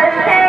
understand.